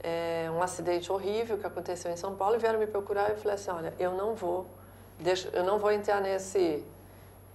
é, um acidente horrível que aconteceu em São Paulo e vieram me procurar e eu falei assim, olha, eu não vou, deixa, eu não vou entrar nesse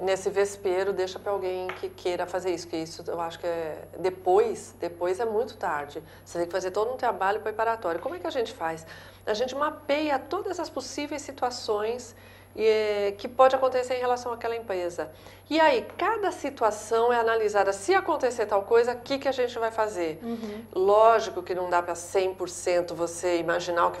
nesse vespeiro, deixa para alguém que queira fazer isso, que isso eu acho que é depois, depois é muito tarde. Você tem que fazer todo um trabalho preparatório. Como é que a gente faz? A gente mapeia todas as possíveis situações e, que pode acontecer em relação àquela empresa. E aí, cada situação é analisada. Se acontecer tal coisa, o que, que a gente vai fazer? Uhum. Lógico que não dá para 100% você imaginar o que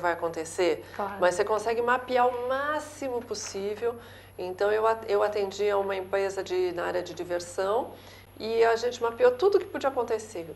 vai acontecer, claro. mas você consegue mapear o máximo possível. Então, eu, eu atendi a uma empresa de, na área de diversão e a gente mapeou tudo o que podia acontecer.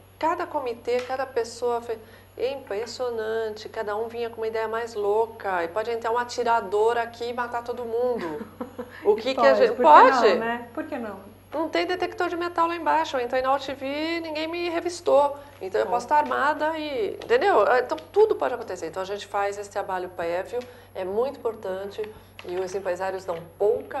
Cada comitê, cada pessoa... Fez, impressionante, cada um vinha com uma ideia mais louca. E pode entrar um atirador aqui e matar todo mundo. O que, pode, que a gente. Por pode? Que não, né? Por que não? Não tem detector de metal lá embaixo. Eu entrei na UTV e ninguém me revistou. Então eu posso estar armada e. Entendeu? Então tudo pode acontecer. Então a gente faz esse trabalho prévio, é muito importante. E os empresários dão pouca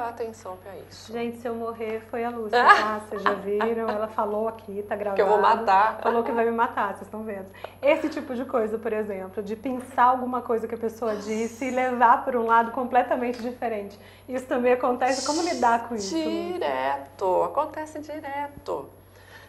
atenção para isso. Gente, se eu morrer, foi a Lúcia, tá? Vocês já viram? Ela falou aqui, tá gravado. Que eu vou matar. Falou que vai me matar, vocês estão vendo. Esse tipo de coisa, por exemplo, de pensar alguma coisa que a pessoa disse e levar para um lado completamente diferente. Isso também acontece. Como lidar com isso? Direto. Acontece direto.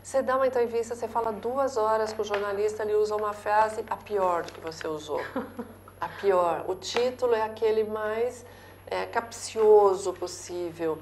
Você dá uma entrevista, você fala duas horas com o jornalista, ele usa uma frase a pior do que você usou. A pior. O título é aquele mais é, capcioso possível.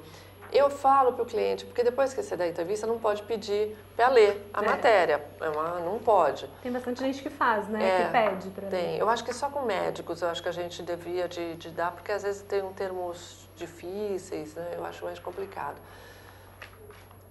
Eu falo para o cliente, porque depois que você dá a entrevista, não pode pedir para ler a é. matéria. É uma, não pode. Tem bastante gente que faz, né? É, que pede para Tem. Eu acho que só com médicos eu acho que a gente devia de, de dar, porque às vezes tem um termos difíceis, né? Eu acho mais complicado.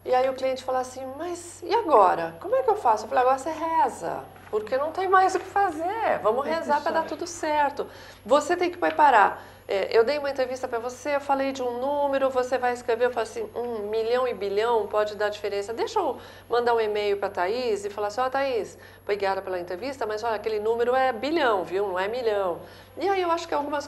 E aí o cliente fala assim, mas e agora? Como é que eu faço? Eu falei, agora você reza, porque não tem mais o que fazer. Vamos rezar para dar tudo certo. Você tem que preparar é, eu dei uma entrevista para você, eu falei de um número, você vai escrever, eu falo assim, um milhão e bilhão pode dar diferença. Deixa eu mandar um e-mail para a Thaís e falar assim, ó oh, Thaís, obrigada pela entrevista, mas olha, aquele número é bilhão, viu? Não é milhão. E aí eu acho que algumas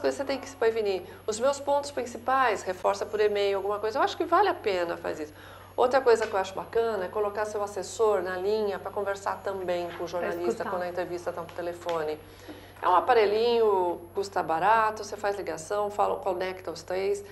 coisas você tem que se prevenir. Os meus pontos principais, reforça por e-mail, alguma coisa, eu acho que vale a pena fazer isso. Outra coisa que eu acho bacana é colocar seu assessor na linha para conversar também com o jornalista quando a entrevista está no telefone. É um aparelhinho, custa barato, você faz ligação, fala, conecta os três.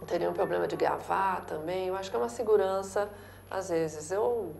Não tem nenhum problema de gravar também. Eu acho que é uma segurança, às vezes. Eu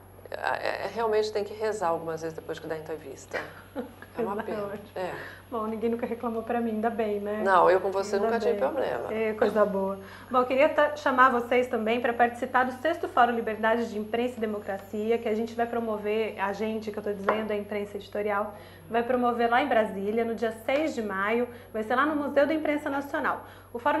é, é realmente tem que rezar algumas vezes depois que dá entrevista. É uma pena. É. Bom, ninguém nunca reclamou para mim, ainda bem, né? Não, eu com você ainda nunca bem. tive problema. É, coisa boa. Bom, eu queria chamar vocês também para participar do sexto Fórum Liberdade de Imprensa e Democracia, que a gente vai promover, a gente, que eu estou dizendo, a imprensa editorial, vai promover lá em Brasília, no dia 6 de maio, vai ser lá no Museu da Imprensa Nacional. O Fórum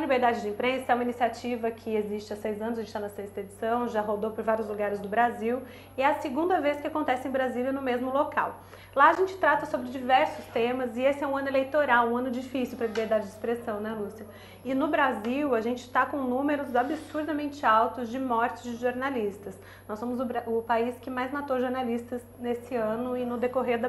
Liberdade de Imprensa é uma iniciativa que existe há seis anos, a gente está na sexta edição, já rodou por vários lugares do Brasil e é a segunda vez que acontece em Brasília no mesmo local. Lá a gente trata sobre diversos temas e esse é um ano eleitoral, um ano difícil para a liberdade de expressão, né, Lúcia? E no Brasil, a gente está com números absurdamente altos de mortes de jornalistas. Nós somos o, o país que mais matou jornalistas nesse ano e no decorrer da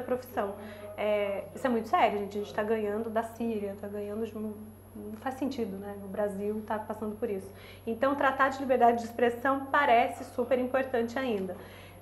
profissão. É, isso é muito sério, gente. A gente está ganhando da Síria, está ganhando de não faz sentido, né? O Brasil está passando por isso. Então, tratar de liberdade de expressão parece super importante ainda.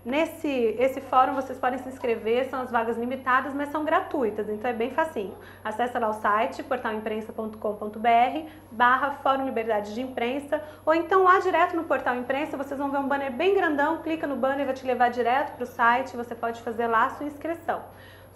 Nesse esse fórum vocês podem se inscrever, são as vagas limitadas, mas são gratuitas, então é bem facinho. Acesse lá o site portalimprensa.com.br barra Fórum Liberdade de Imprensa ou então lá direto no Portal Imprensa vocês vão ver um banner bem grandão, clica no banner vai te levar direto para o site, você pode fazer lá a sua inscrição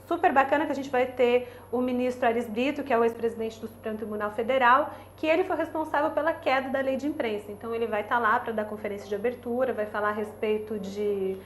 super bacana que a gente vai ter o ministro Aris Brito, que é o ex-presidente do Supremo Tribunal Federal, que ele foi responsável pela queda da lei de imprensa. Então ele vai estar lá para dar conferência de abertura, vai falar a respeito de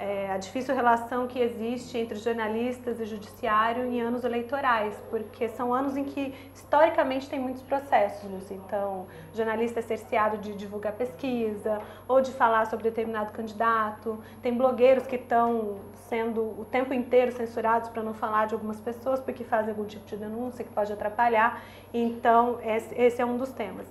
é, a difícil relação que existe entre jornalistas e judiciário em anos eleitorais, porque são anos em que historicamente tem muitos processos. Então, jornalista é cerceado de divulgar pesquisa ou de falar sobre determinado candidato. Tem blogueiros que estão sendo o tempo inteiro censurados para não falar de algumas pessoas porque fazem algum tipo de denúncia que pode atrapalhar. Então, esse é um dos temas.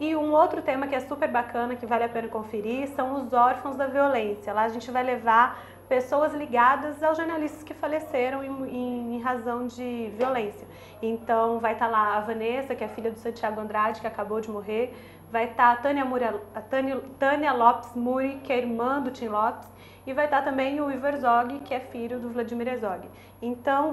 E um outro tema que é super bacana, que vale a pena conferir, são os órfãos da violência. Lá a gente vai levar pessoas ligadas aos jornalistas que faleceram em, em, em razão de violência. Então vai estar tá lá a Vanessa, que é filha do Santiago Andrade, que acabou de morrer. Vai estar tá a Tânia, a Tânia, Tânia Lopes Muri, que é irmã do Tim Lopes e vai estar também o Iver Zog, que é filho do Vladimir Herzog. Então,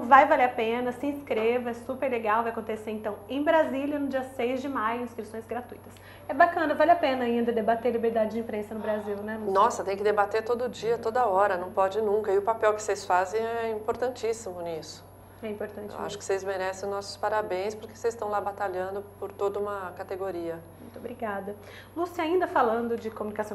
vai valer a pena, se inscreva, é super legal, vai acontecer então em Brasília no dia 6 de maio, inscrições gratuitas. É bacana, vale a pena ainda debater liberdade de imprensa no Brasil, né? Lúcia? Nossa, tem que debater todo dia, toda hora, não pode nunca. E o papel que vocês fazem é importantíssimo nisso. É importante. Eu acho que vocês merecem nossos parabéns porque vocês estão lá batalhando por toda uma categoria. Muito obrigada. Lúcia, ainda falando de comunicação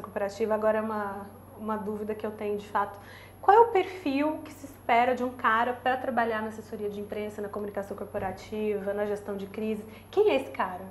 cooperativa, agora é uma, uma dúvida que eu tenho de fato. Qual é o perfil que se espera de um cara para trabalhar na assessoria de imprensa, na comunicação corporativa, na gestão de crise? Quem é esse cara?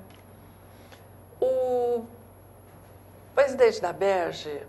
O presidente da Berge,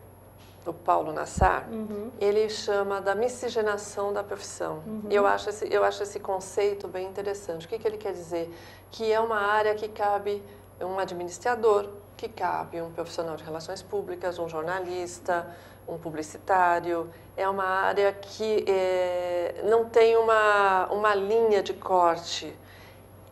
o Paulo Nassar, uhum. ele chama da miscigenação da profissão. Uhum. Eu acho, esse, eu acho esse conceito bem interessante. O que, que ele quer dizer? Que é uma área que cabe um administrador, que cabe um profissional de relações públicas, um jornalista, um publicitário. É uma área que é, não tem uma, uma linha de corte.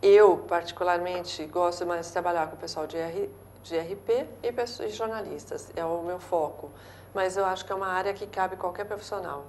Eu, particularmente, gosto mais de trabalhar com o pessoal de, R, de RP e, pessoas, jornalistas. É o meu foco. Mas eu acho que é uma área que cabe qualquer profissional.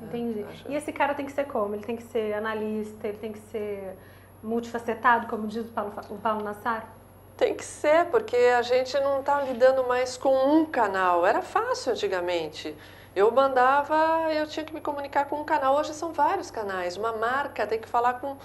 Entendi. É, e esse cara tem que ser como? Ele tem que ser analista, ele tem que ser multifacetado, como diz o Paulo, o Paulo Nassar? Tem que ser, porque a gente não está lidando mais com um canal. Era fácil antigamente. Eu mandava, eu tinha que me comunicar com um canal. Hoje são vários canais. Uma marca tem que falar com,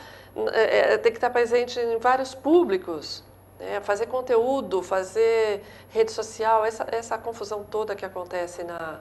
é, é tem que estar presente em vários públicos. É, fazer conteúdo, fazer rede social, essa, essa confusão toda que acontece na,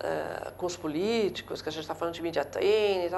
uh, com os políticos, que a gente está falando de media training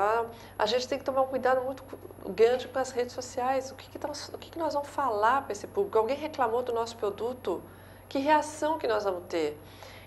a gente tem que tomar um cuidado muito grande com as redes sociais. O que, que, nós, o que, que nós vamos falar para esse público? Alguém reclamou do nosso produto? Que reação que nós vamos ter?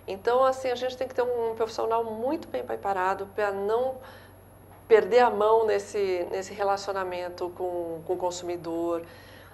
Então, assim, a gente tem que ter um profissional muito bem preparado para não perder a mão nesse, nesse relacionamento com, com o consumidor.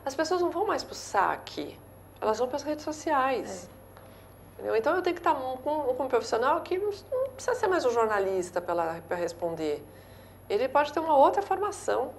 As pessoas não vão mais para o saque, elas vão para as redes sociais. É. Entendeu? Então eu tenho que estar com, com um profissional que não, precisa ser mais um jornalista para responder. Ele pode ter uma outra formação.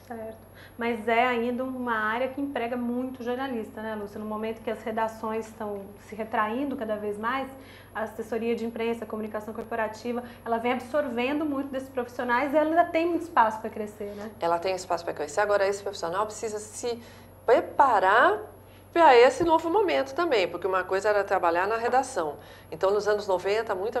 Certo. Mas é ainda uma área que emprega muito jornalista, né, Lúcia? No momento que as redações estão se retraindo cada vez mais, a assessoria de imprensa, a comunicação corporativa, ela vem absorvendo muito desses profissionais e ela ainda tem muito espaço para crescer, né? Ela tem espaço para crescer. Agora, esse profissional precisa se preparar para esse novo momento também, porque uma coisa era trabalhar na redação. Então, nos anos 90, muita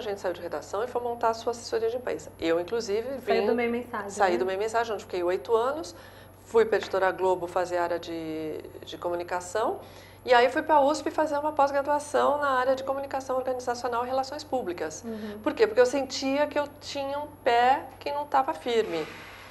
gente saiu de redação e foi montar a sua assessoria de imprensa. Eu, inclusive, vim... Saí do meio mensagem. Saí né? do meio mensagem, onde fiquei oito anos. Fui para a Editora Globo fazer área de, de comunicação. E aí fui para a USP fazer uma pós-graduação na área de comunicação organizacional e relações públicas. Uhum. Por quê? Porque eu sentia que eu tinha um pé que não estava firme.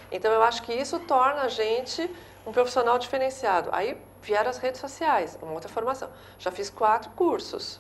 Então, eu acho que isso torna a gente um profissional diferenciado. Aí vieram as redes sociais, uma outra formação. Já fiz quatro cursos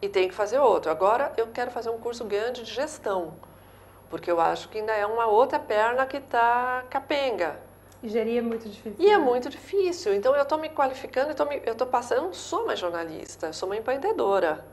e tenho que fazer outro. Agora eu quero fazer um curso grande de gestão, porque eu acho que ainda é uma outra perna que está capenga. E gerir é muito difícil. E é né? muito difícil. Então eu estou me qualificando, eu estou passando, eu não sou mais jornalista, eu sou uma empreendedora.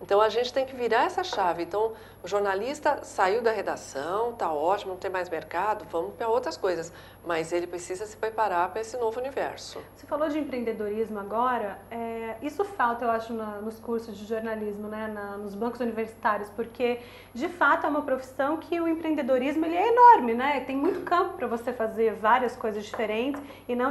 Então a gente tem que virar essa chave. Então o jornalista saiu da redação, tá ótimo, não tem mais mercado, vamos para outras coisas. Mas ele precisa se preparar para esse novo universo. Você falou de empreendedorismo agora. é, isso falta, eu acho, na- nos cursos de jornalismo, né, na- nos bancos universitários, porque de fato é uma profissão que o empreendedorismo ele é enorme, né? Tem muito campo para você fazer várias coisas diferentes e não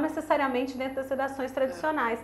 necessariamente dentro das redações tradicionais.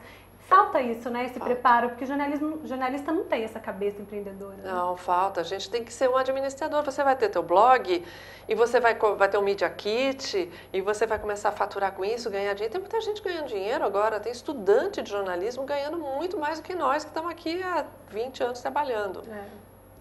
Falta isso, né? Esse preparo, porque o jornalismo, jornalista não tem essa cabeça empreendedora. né? Não, falta. A gente tem que ser um administrador. Você vai ter teu blog e você vai, vai ter um Media Kit e você vai começar a faturar com isso, ganhar dinheiro. Tem muita gente ganhando dinheiro agora. Tem estudante de jornalismo ganhando muito mais do que nós que estamos aqui há 20 anos trabalhando. É.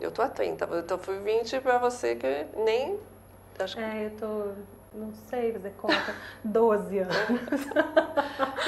Eu tô há 30, então fui 20 para você que nem... Acho que É, eu tô, não sei fazer conta, 12 anos.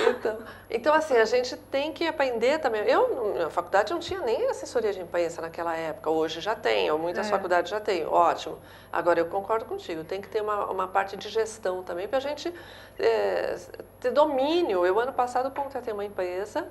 Então, então, assim, a gente tem que aprender também. Eu, na faculdade, não tinha nem assessoria de imprensa naquela época. Hoje já tem, ou muitas É. faculdades já tem. Ótimo. Agora, eu concordo contigo. Tem que ter uma, uma parte de gestão também para a gente é, ter domínio. Eu, ano passado, contratei uma empresa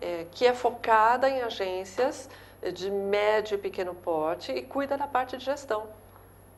é, que é focada em agências de médio e pequeno porte e cuida da parte de gestão.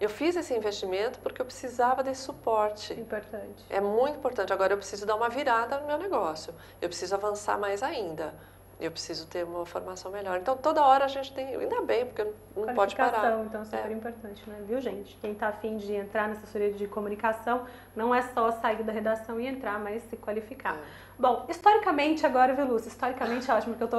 Eu fiz esse investimento porque eu precisava desse suporte. Importante. É muito importante. Agora eu preciso dar uma virada no meu negócio. Eu preciso avançar mais ainda. Eu preciso ter uma formação melhor. Então toda hora a gente tem, ainda bem, porque não pode parar. Então, super importante, né? Viu, gente? Quem está afim de entrar na assessoria de comunicação, não é só sair da redação e entrar, mas se qualificar. Bom, historicamente agora, viu, Lúcia? Historicamente é ótimo, porque eu estou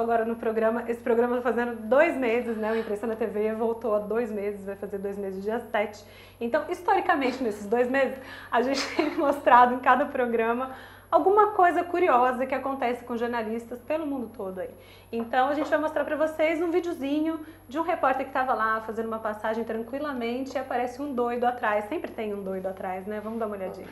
agora no programa, esse programa está fazendo dois meses, né? O Impressão na TV voltou há dois meses, vai fazer dois meses dia 7. Então, historicamente, nesses dois meses, a gente tem mostrado em cada programa alguma coisa curiosa que acontece com jornalistas pelo mundo todo aí. Então a gente vai mostrar para vocês um videozinho de um repórter que estava lá fazendo uma passagem tranquilamente e aparece um doido atrás. Sempre tem um doido atrás, né? Vamos dar uma olhadinha.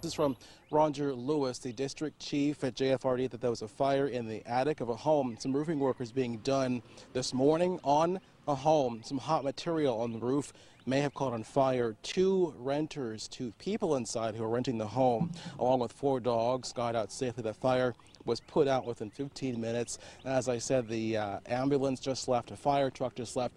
This is from Roger Lewis, the district chief at JFRD, that there was a fire in the attic of a home. Some roofing work is being done this morning on a home. Some hot material on the roof may have caught on fire. Two renters, two people inside who are renting the home, along with four dogs, got out safely. The fire was put out within 15 minutes. As I said, the uh, ambulance just left, a fire truck just left,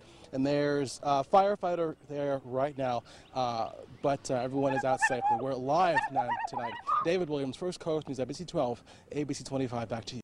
and there's a firefighter there right now, uh, but uh, everyone is out safely. We're live tonight. David Williams, First Coast News, ABC 12, ABC 25, back to you.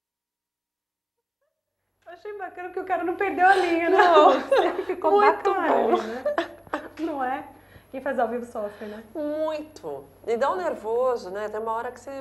Achei bacana que o cara não perdeu a linha, né? Não. Ficou Muito bacana, bom. ali, né? Não é? Quem faz ao vivo sofre, né? Muito. E dá um nervoso, né? Tem uma hora que você,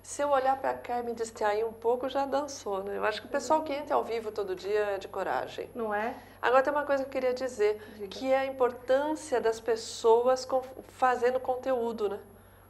se eu olhar para cá e me distrair um pouco, já dançou, né? Eu acho que o pessoal que entra ao vivo todo dia é de coragem. Não é? Agora tem uma coisa que eu queria dizer, que é a importância das pessoas com- fazendo conteúdo, né?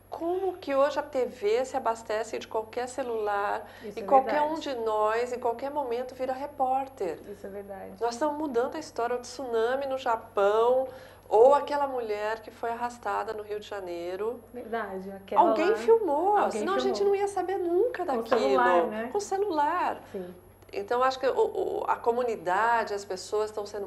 Como que hoje a TV se abastece de qualquer celular Isso e é qualquer verdade. um de nós, em qualquer momento, vira repórter. Isso é verdade. Nós estamos mudando a história do tsunami no Japão, ou aquela mulher que foi arrastada no Rio de Janeiro. Verdade. aquela Alguém lá- filmou, Alguém senão a gente filmou. não ia saber nunca Com daquilo. celular, né? Com celular. Sim. Então, acho que o- o- a comunidade, as pessoas estão sendo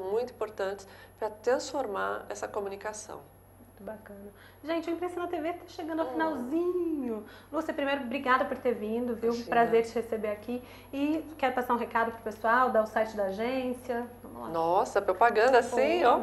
muito importantes para transformar essa comunicação. Muito bacana. Gente, o Impressão na TV tá chegando ao Hum. finalzinho. Lúcia, primeiro, obrigada por ter vindo, viu? Imagina. Prazer te receber aqui. E quer passar um recado pro pessoal, dar o site da agência? Vamos lá. Nossa, propaganda assim, ó.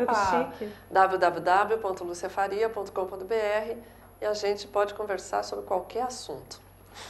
www.luciafaria.com.br e a gente pode conversar sobre qualquer assunto.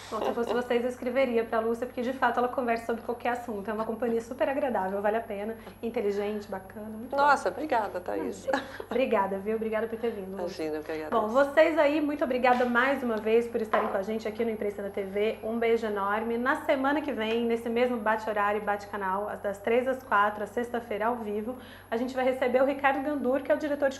Bom, se eu fosse vocês, eu escreveria pra Lúcia, porque de fato ela conversa sobre qualquer assunto. É uma companhia super agradável, vale a pena. Inteligente, bacana. Muito bom. Nossa, obrigada, Thaís. Obrigada, viu? Obrigada por ter vindo. Imagina, eu que agradeço. Bom, vocês aí, muito obrigada mais uma vez por estarem com a gente aqui no Imprensa da TV. Um beijo enorme. Na semana que vem, nesse mesmo bate-horário e bate-canal, das 3 às 4, a sexta-feira ao vivo, a gente vai receber o Ricardo Gandur, que é o diretor de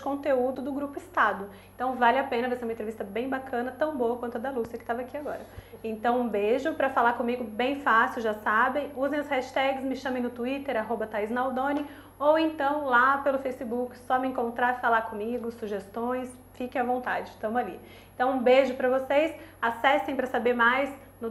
conteúdo do Grupo Estado. Então vale a pena, vai ser uma entrevista bem bacana, tão boa quanto a da Lúcia, que estava aqui agora. Então um beijo, para falar comigo bem fácil, já sabem. Usem as hashtags, me chamem no Twitter, arroba Naldoni, ou então lá pelo Facebook, só me encontrar, falar comigo, sugestões, fiquem à vontade, estamos ali. Então um beijo para vocês, acessem para saber mais no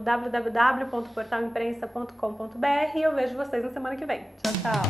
www.portalimprensa.com.br e eu vejo vocês na semana que vem. Tchau, tchau!